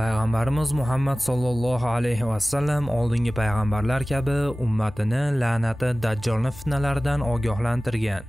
payg'ambarimiz muhammad sollallohu alayhi vasallam oldingi payg'ambarlar kabi ummatini la'nati dajjolni fitnalaridan ogohlantirgan.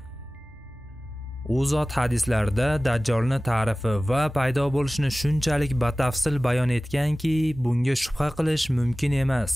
U zot hadislarda dajjolni ta'rifi va paydo bo'lishini shunchalik batafsil bayon etganki bunga shubha qilish mumkin emas.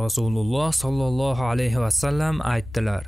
Rasululloh sollallohu alayhi vasallam aytdilar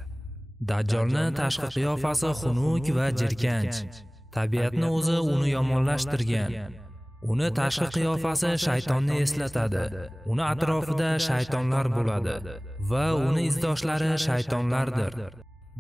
dajjolni tashqi qiyofasi xunuk va jirkanch. tabiatni o'zi uni yomonlashtirgan uni tashqi qiyofasi shaytonni eslatadi. uni atrofida shaytonlar bo'ladi. va uni izdoshlari shaytonlardir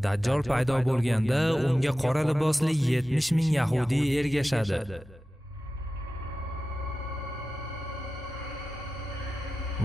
dajjol paydo bo'lganda unga qora libosli 70 ming yahudiy ergashadi.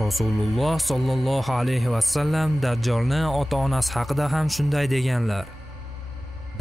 Rasululloh sollallohu alayhi vasallam dajjolni ota onasi haqida ham shunday deganlar.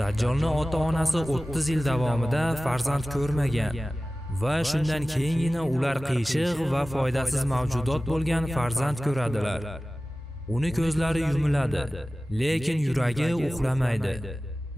Dajjolni ota onasi 30 yil davomida farzand ko'rmagan va shundan keyingina ular qiyshiq va foydasiz mavjudot bo'lgan farzand ko'radilar. uni ko'zlari yumiladi lekin yuragi uxlamaydi.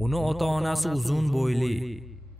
uni ota onasi uzun bo'yli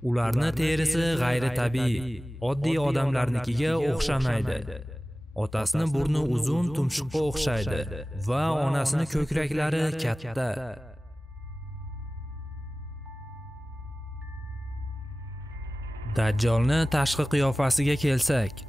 ularni terisi g'ayritabiiy oddiy odamlarnikiga o'xshamaydi. otasini burni uzun tumshuqqa o'xshaydi va onasini ko'kraklari katta dajjolni tashqi qiyofasiga kelsak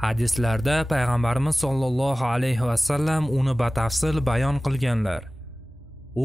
hadislarda payg'ambarimiz sollallohu alayhi vasallam uni batafsil bayon qilganlar.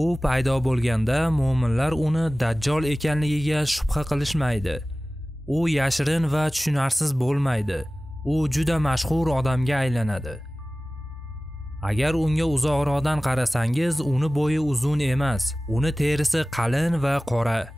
U paydo bo'lganda mu'minlar uni dajjol ekanligiga shubha qilishmaydi. U yashirin va tushunarsiz bo'lmaydi. U juda mashhur odamga aylanadi. Agar unga uzoqroqdan qarasangiz uni bo'yi uzun emas uni terisi qalin va qora.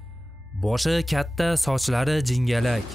Boshi katta sochlari jingalak.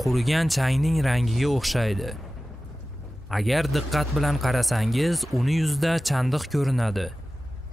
Qurigan changning rangiga o'xshaydi. Agar diqqat bilan qarasangiz uni yuzida chandiq ko'rinadi.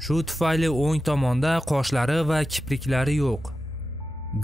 Shu tufayli o'ng tomonda qoshlari va kipriklari yo'q.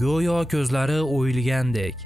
Go'yo ko'zlari o'yilgandek.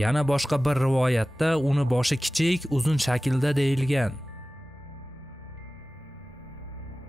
Yana boshqa bir rivoyatda uni boshi kichik uzun shaklda deyilgan.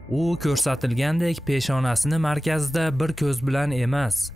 U ko'rsatilgandek peshonasini markazida bir ko'z bilan emas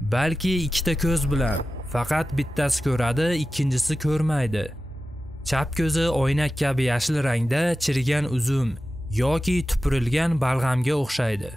balki ikkita ko'z bilan. Faqat bittasi ko'radi ikkinchisi ko'rmaydi. Chap ko'zi oynak kabi yashil rangda chirigan uzum yoki tupurilgan balg'amga o'xshaydi.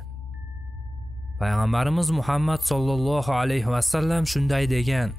Payg'ambarimiz muhammad sollallohu alayhi vasallam shunday degan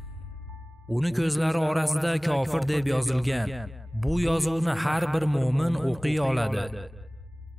uni ko'zlari orasida kofir deb yozilgan. bu yozuvni har bir mo'min o'qiy oladi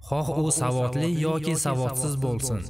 xoh u savodli yoki savodsiz bo'lsin.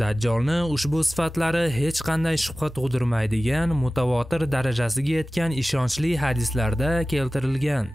Dajjolni ushbu sifatlari hech qanday shubha tug'dirmaydigan mutavotir darajasiga yetgan ishonchli hadislarda keltirilgan.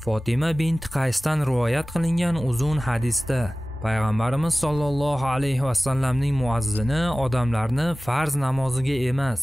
Fotima bint Qaysdan rivoyat qilingan uzun hadisda payg'ambarimiz sollallohu alayhi vasallamning muazzini odamlarni farz namoziga emas,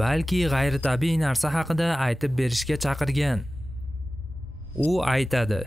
balki g'ayritabiiy narsa haqida aytib berishga chaqirgan. U aytadi: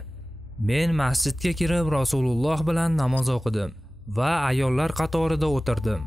Men masjidga kirib Rasululloh bilan namoz o'qidim va ayollar qatorida o'tirdim.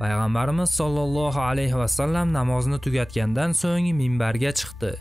Payg'ambarimiz sollallohu alayhi vasallam namozni tugatgandan so'ng minbarga chiqdi.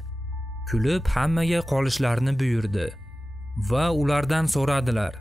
Kulib hammaga qolishlarini buyurdi. Va ulardan so'radilar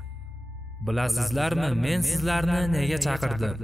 bilasizlarmi men sizlarni nega chaqirdim?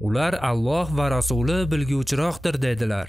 ular Alloh va rasuli bilguvchiroqdir dedilar.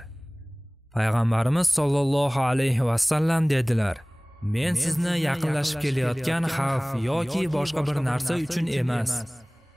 Payg'ambarimiz sollallohu alayhi vasallam dedilar. Men sizni yaqinlashib kelayotgan xavf yoki boshqa bir narsa uchun emas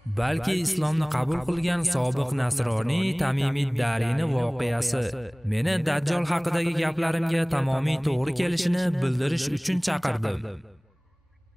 balki islomni qabul qilgan sobiq nasroniy tamimiy dariyni voqeasi. meni dajjol haqidagi gaplarimga tamomiy to'g'ri kelishini bildirish uchun chaqirdim.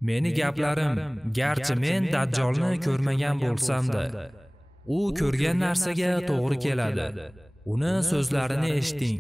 meni gaplarim garchi men dajjolni ko'rmagan bo'lsam-da u ko'rgan narsaga to'g'ri keladi. uni so'zlarini eshiting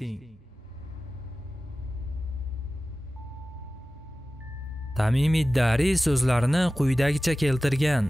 tamimiy dariy so'zlarini quyidagicha keltirgan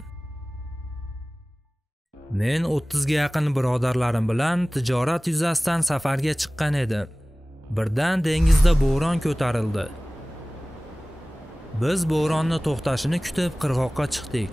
men 30 ga yaqin birodarlarim bilan tijorat yuzasidan safarga chiqqan edim birdan dengizda bo'ron ko'tarildi. Biz bo'ronni to'xtashini kutib qirg'oqqa chiqdik.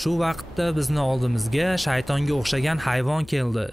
Shu vaqtda bizni oldimizga shaytonga o'xshagan hayvon keldi.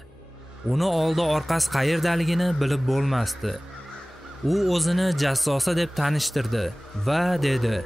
Uni oldi orqasi qayerdaligini bilib bo'lmasdi. U o'zini jassosa deb tanishtirdi va dedi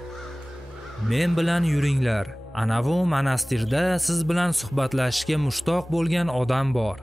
men bilan yuringlar. Anavi monastirda siz bilan suhbatlashishga mushtoq bo'lgan odam bor.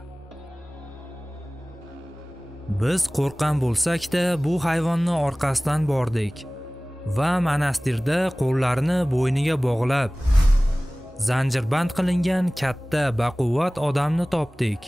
Biz qo'rqqan bo'lsak-da bu hayvonni orqasidan bordik va monastirda qo'llarini bo'yniga bog'lab zanjirband qilingan katta baquvvat odamni topdik.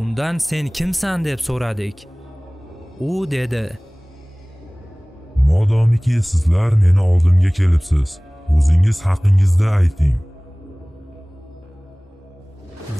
Undan sen kimsan? deb so'radik. U dedi modomiki sizlar meni oldimga kelibsiz. O'zingiz haqingizda ayting.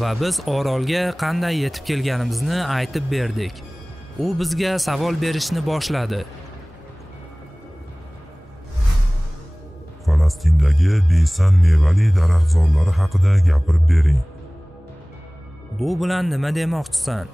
Va biz orolga qanday yetib kelganimizni aytib berdik. U bizga savol berishni boshladi. Falastindagi beysan mevali daraxtzorlari haqida gapirib bering. Bu bilan nima demoqchisan?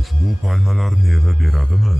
Ushbu palmalar meva beradimi?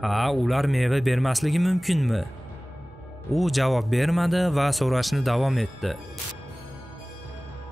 Ha ular meva bermasligi mumkinmi u javob bermadi va so'rashni davom etdi.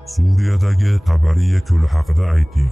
Suriyadagi tabariya ko'li haqida ayting.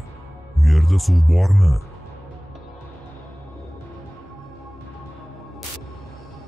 U yerda suv bormi?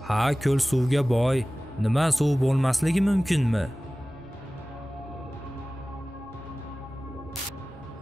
Ha ko'l suvga boy. Nima suv bo'lmasligi mumkinmi?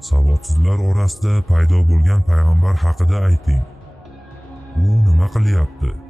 Savodsizlar orasida paydo bo'lgan payg'ambar haqida ayting. U nima qilyapti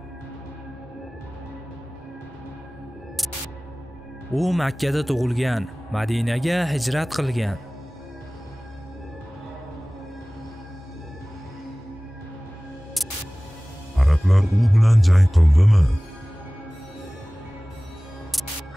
u makkada tug'ilgan madinaga hijrat qilgan. Arablar u bilan jang qildimi?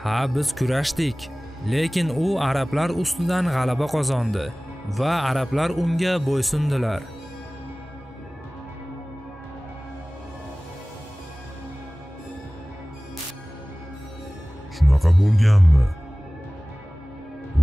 Ha biz kurashdik lekin u arablar ustidan g'alaba qozondi va arablar unga bo'ysundilar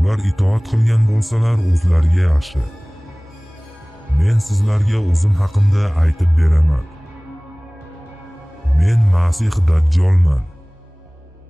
ular itoat qilgan bo'lsalar o'zlariga yaxshi. Men sizlarga o'zim haqimda aytib beraman. Men masih dajjolman.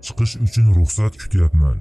Chiqish uchun ruxsat kutyapman.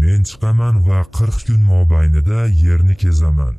Men chiqaman va 40 kun mobaynida yerni kezaman.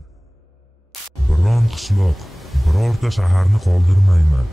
Biron qishloq birorta shaharni qoldirmayman.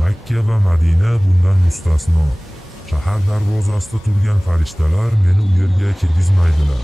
Makka va madina bundan mustasno. Shahar darvozasida turgan farishtalar meni u yerga kirgizmaydilar.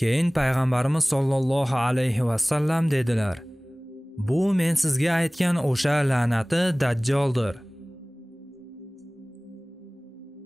Keyin payg'ambarimiz sollallohu alayhi vasallam dedilar bu men sizga aytgan o'sha la'nati dajjoldir.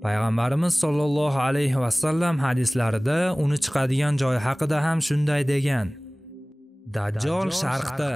Payg'ambarimiz sollallohu alayhi vasallam hadislarida uni chiqadigan joy haqida ham shunday degan. Dajjol sharqda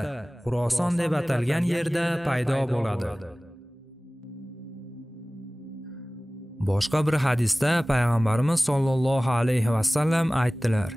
xuroson deb atalgan yerda paydo bo'ladi. boshqa bir hadisda payg'ambarimiz sollallohu alayhi vasallam aytdilar.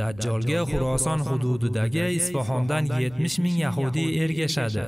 Dajjolga xuroson hududidagi isfahondan 70 ming yahudiy ergashadi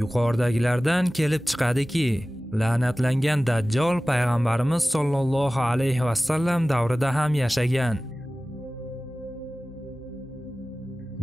yuqoridagilardan kelib chiqadiki la'natlangan dajjol payg'ambarimiz sollallohu alayhi vasallam davrida ham yashagan.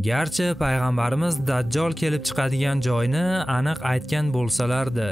Garchi payg'ambarimiz dajjol kelib chiqadigan joyni aniq aytgan bo'lsalardi.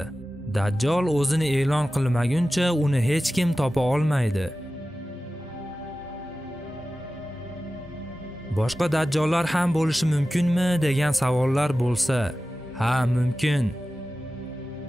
Dajjol o'zini e'lon qilmaguncha uni hech kim topa olmaydi. Boshqa dajjollar ham bo'lishi mumkinmi degan savollar bo'lsa ha mumkin.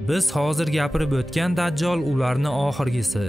Biz hozir gapirib o'tgan dajjol ularni oxirgisi.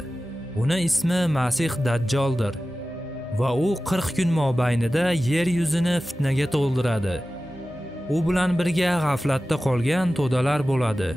Uni ismi masih dajjoldir va u 40 kun mobaynida yer yuzini fitnaga to'ldiradi. U bilan birga g'aflatda qolgan to'dalar bo'ladi.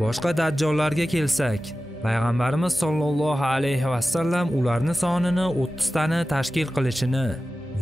Boshqa dajjollarga kelsak payg'ambarimiz sollallohu alayhi vasallam ularni sonini 30 tani tashkil qilishini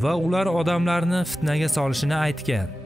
va ular odamlarni fitnaga solishini aytgan.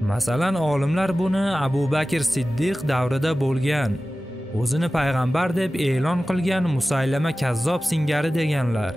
Masalan olimlar buni abu bakr siddiq davrida bo'lgan o'zini payg'ambar deb e'lon qilgan musaylama kazzob singari deganlar.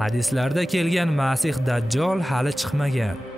Hadislarda kelgan masih dajjol hali chiqmagan.